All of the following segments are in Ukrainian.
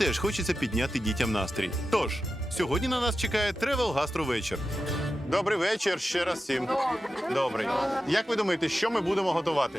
теж хочеться підняти дітям настрій. Тож, сьогодні на нас чекає тревел гастровечір. Добрий вечір ще раз всім. Добрий. Як ви думаєте, що ми будемо готувати?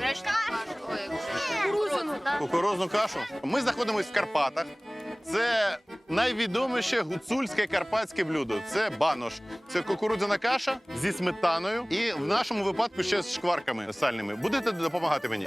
Кукурузну кашу. Ми знаходимося в Карпатах. Це найвідоміше гуцульське карпатське блюдо. Це банош. Це кукурудзяна каша зі сметаною і в нашому випадку ще з шкварками сальними. Будете допомагати мені?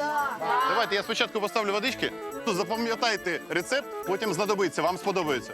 Давайте я спочатку поставлю водички. То запам'ятайте рецепт, потім знадобиться. Вам сподобається.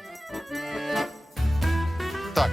Так,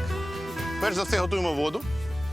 перш за все готуємо воду.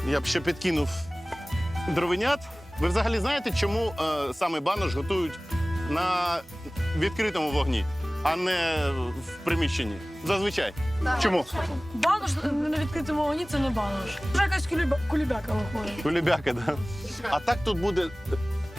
Я б ще підкинув дровенят. Ви взагалі знаєте, чому е, саме банош готують на відкритому вогні, а не в приміщенні? Зазвичай. Чому? Банош на відкритому вогні це не банош. Вже якась кулібя- кулібяка виходить. Кулібяка, да. А так тут буде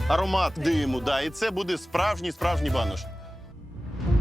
аромат диму, да, і це буде справжній справжній банош.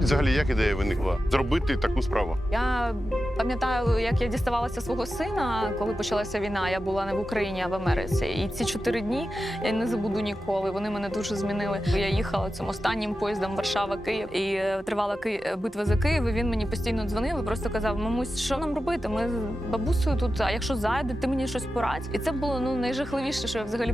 Взагалі, як ідея виникла? Зробити таку справу. Я пам'ятаю, як я діставалася свого сина, коли почалася війна. Я була не в Україні, а в Америці. І ці чотири дні я не забуду ніколи. Вони мене дуже змінили. Я їхала цим останнім поїздом Варшава-Київ і е, тривала Ки... битва за Київ. і Він мені постійно дзвонив і просто казав: Мамусь, що нам робити? Ми з бабусею тут. А якщо зайде, ти мені щось порадь. І це було ну найжахливіше, що я взагалі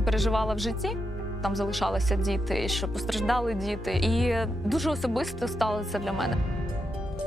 переживала в житті. Там залишалися діти, що постраждали діти, і дуже особисто стало це для мене.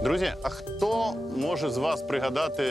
Друзі, а хто може з вас пригадати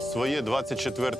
своє 24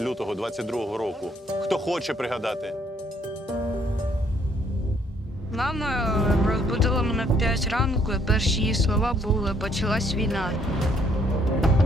лютого 22 року? Хто хоче пригадати? Мама розбудила мене в 5 ранку, і перші її слова були почалась війна.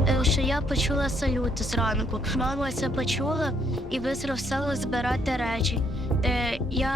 Е, що я почула салют зранку. Мама це почула і бистро встала збирати речі. Е, я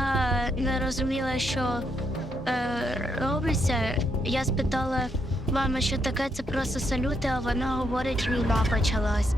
не розуміла, що е, робиться. Я спитала мами, що таке це просто салюти, а вона говорить, війна почалась.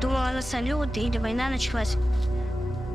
Думала салют, і війна почалась.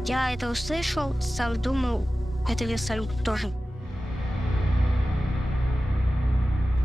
Я це услышал, сам думав, це салют теж.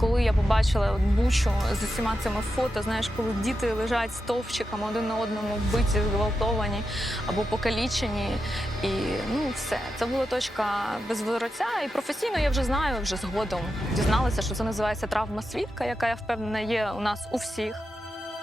Коли я побачила от бучу з усіма цими фото, знаєш, коли діти лежать стовпчиком один на одному, вбиті, зґвалтовані або покалічені, і ну все, це була точка безвороття. І професійно я вже знаю, вже згодом дізналася, що це називається травма свідка, яка я впевнена є у нас у всіх.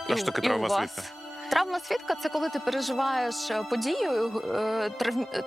А ж що таке травма свідка? Травма свідка це коли ти переживаєш е, подію, е,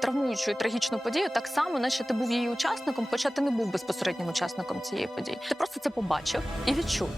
травмуючу трагічну подію, так само, наче ти був її учасником, хоча ти не був безпосереднім учасником цієї події. Ти просто це побачив і відчув.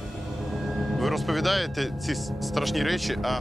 Ви розповідаєте ці страшні речі, а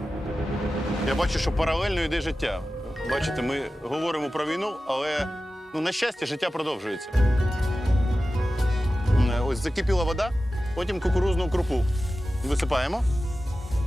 я бачу, що паралельно йде життя. Бачите, ми говоримо про війну, але ну, на щастя, життя продовжується. Ось закипіла вода, потім кукурузну крупу висипаємо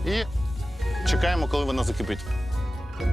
і чекаємо, коли вона закипить.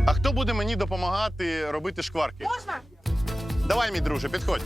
А хто буде мені допомагати робити шкварки? Можна? Давай, мій друже, підходь.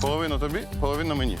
Половину тобі, половину мені.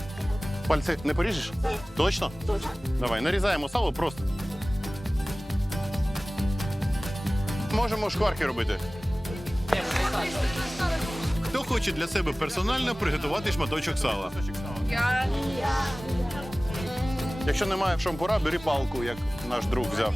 Пальці не поріжеш? Точно? Точно. Давай, нарізаємо сало просто. Можемо шкварки робити. Хто хоче для себе персонально приготувати шматочок сала? Я Якщо немає шампура, бери палку, як наш друг взяв.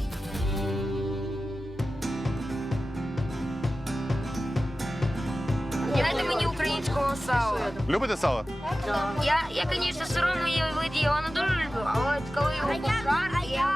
Дайте мені українського сала. Любите сало? Я, я, звісно, сиромий вид його не дуже люблю, а от коли його пожарити, я...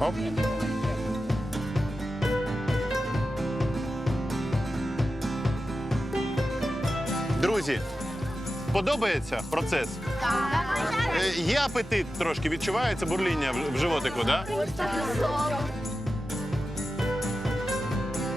Оп. Друзі, подобається процес? Е, Є апетит трошки, відчувається бурління в- в животику, так? Да?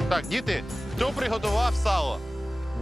Так, діти, хто приготував сало?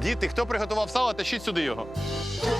Діти, хто приготував сало, тащіть сюди його.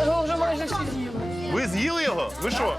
Його вже майже всі з'їли. Ви з'їли його? Ви що?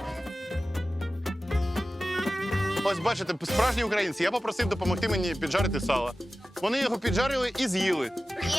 Ось бачите, справжні українці. Я попросив допомогти мені піджарити сало. Вони його піджарили і з'їли.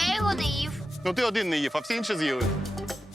Я його не їв. Ну ти один не їв, а всі інші з'їли.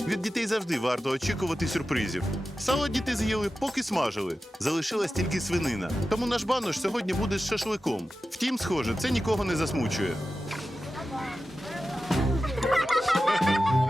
Від дітей завжди варто очікувати сюрпризів. Сало діти з'їли, поки смажили. Залишилась тільки свинина. Тому наш банош сьогодні буде з шашликом. Втім, схоже, це нікого не засмучує.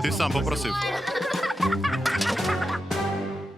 Ти сам попросив.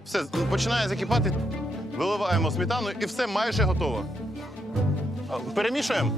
Все, починає закипати. Виливаємо сметану і все майже готово. Перемішуємо?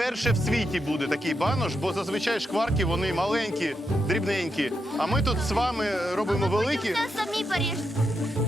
Вперше в світі буде такий банош, бо зазвичай шкварки вони маленькі, дрібненькі. А ми тут з вами робимо великі. самі.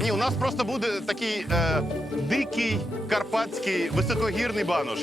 Ні, у нас просто буде такий е, дикий карпатський високогірний банош.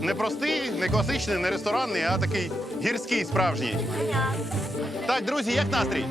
Не простий, не класичний, не ресторанний, а такий гірський, справжній. Так, друзі, як настрій?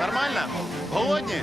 Нормально? Голодні?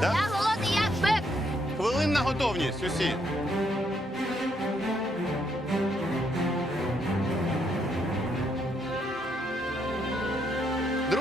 Да? Я голодний, як бик. Хвилинна готовність усі.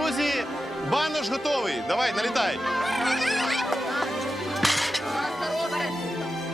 Друзі, банош готовий. Давай, налітай.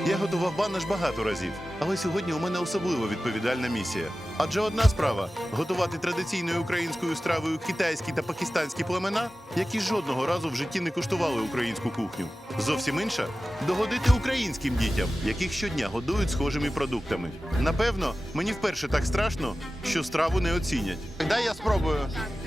Я готував банош багато разів, але сьогодні у мене особливо відповідальна місія. Адже одна справа готувати традиційною українською стравою китайські та пакистанські племена, які жодного разу в житті не куштували українську кухню. Зовсім інша догодити українським дітям, яких щодня годують схожими продуктами. Напевно, мені вперше так страшно, що страву не оцінять. Дай я спробую,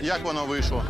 як воно вийшло.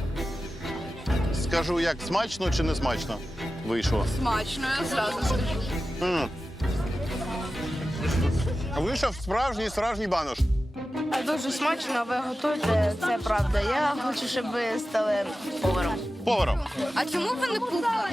Скажу, як смачно чи не смачно вийшло. Смачно, я зразу скажу. М. Вийшов справжній справжній банош. Дуже смачно, ви готуєте, це правда. Я хочу, щоб ви стали поваром. Поваром. А чому ви не кухар?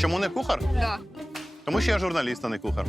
Чому не кухар? Да. Тому що я журналіст, а не кухар.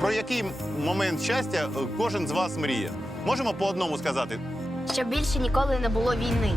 Про який момент щастя кожен з вас мріє? Можемо по одному сказати. Щоб більше ніколи не було війни.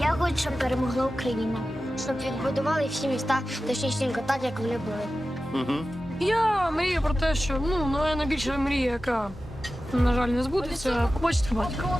Я хочу, щоб перемогла Україна. Щоб відбудували всі міста точнісінько так, як вони були. Угу. Я мрію про те, що ну, моя найбільша мрія, яка, на жаль, не збудеться, побачити батька.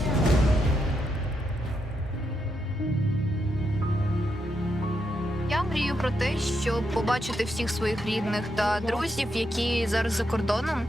Я мрію про те, щоб побачити всіх своїх рідних та друзів, які зараз за кордоном,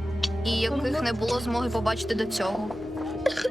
і яких не було змоги побачити до цього.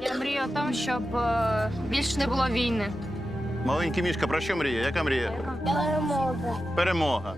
Я мрію о тому, щоб е, більше не було війни. Маленький мішка, про що мріє? Яка мрія? Перемога. Перемога.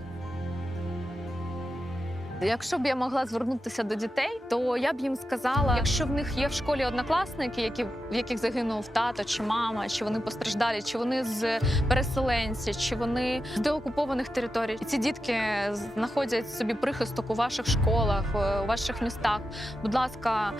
Якщо б я могла звернутися до дітей, то я б їм сказала, якщо в них є в школі однокласники, які в яких загинув тато чи мама, чи вони постраждалі, чи вони з переселенці, чи вони з деокупованих територій, і ці дітки знаходять собі прихисток у ваших школах, е, у ваших містах. Будь ласка.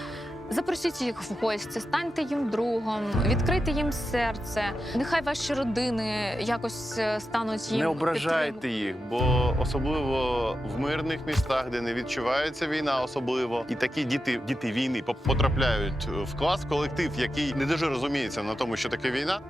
Запросіть їх в гості, станьте їм другом, відкрийте їм серце. Нехай ваші родини якось е, стануть їм Не ображайте їх, бо особливо в мирних містах, де не відчувається війна, особливо і такі діти, діти війни потрапляють в клас, колектив, який не дуже розуміється на тому, що таке війна.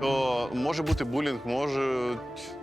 То може бути булінг, може,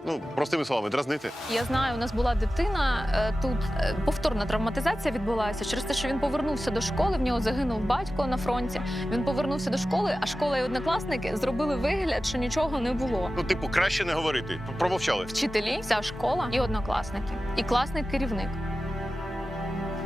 ну простими словами, дразнити. Я знаю, у нас була дитина е, тут. е, Повторна травматизація відбулася через те, що він повернувся до школи. В нього загинув батько на фронті. Він повернувся до школи, а школа і однокласники зробили вигляд, що нічого не було. Ну, типу, краще не говорити. Промовчали. Вчителі, вся школа і однокласники, і класний керівник.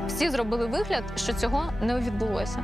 Всі зробили вигляд, що цього не відбулося.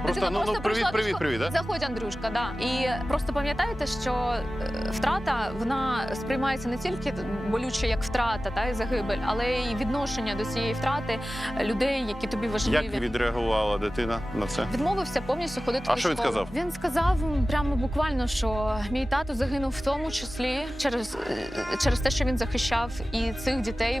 Просто ну, ну привіт, прийшла привіт, привіт. Да? Заходь, Андрюшка, да. І просто пам'ятайте, що е, втрата вона сприймається не тільки болюче як втрата та і загибель, але й відношення до цієї втрати людей, які тобі важливі. Як відреагувала дитина на це? Відмовився повністю ходити А до що він школи. сказав? Він сказав прямо буквально, що мій тато загинув в тому числі через, е, через те, що він захищав і цих дітей,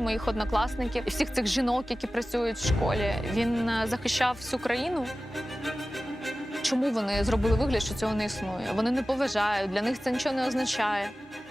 моїх однокласників, і всіх цих жінок, які працюють в школі. Він е, захищав всю країну. Чому вони зробили вигляд, що цього не існує? Вони не поважають, для них це нічого не означає.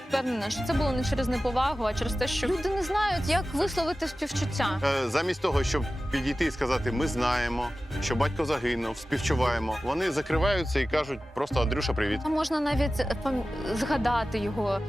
Впевнена, що це було не через неповагу, а через те, що люди не знають, як висловити співчуття. Е, Замість того, щоб підійти і сказати, ми знаємо, що батько загинув, співчуваємо, вони закриваються і кажуть просто Андрюша, привіт. А можна навіть е, пам- згадати його,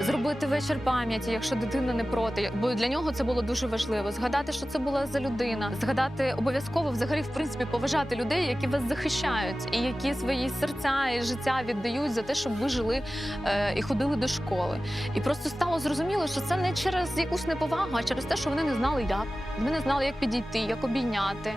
зробити вечір пам'яті, якщо дитина не проти. Бо для нього це було дуже важливо. Згадати, що це була за людина, згадати обов'язково взагалі, в принципі, поважати людей, які вас захищають, і які свої серця і життя віддають за те, щоб ви жили е, і ходили до школи. І просто стало зрозуміло, що це не через якусь неповагу, а через те, що вони не знали, як. Вони не знали, як підійти, як обійняти.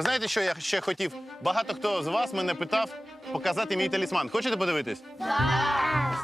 Ви знаєте, що я ще хотів? Багато хто з вас мене питав показати мій талісман. Хочете подивитись?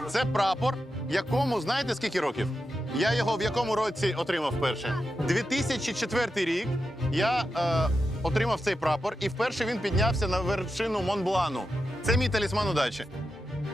Це прапор, якому знаєте скільки років? Я його в якому році отримав вперше? 2004 рік я е, отримав цей прапор, і вперше він піднявся на вершину Монблану. Це мій талісман удачі.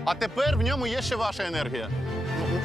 А тепер в ньому є ще ваша енергія.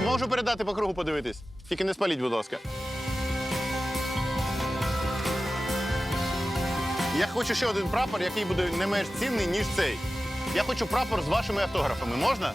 Можу передати по кругу подивитись. Тільки не спаліть, будь ласка. Я хочу ще один прапор, який буде не менш цінний, ніж цей. Я хочу прапор з вашими автографами. Можна?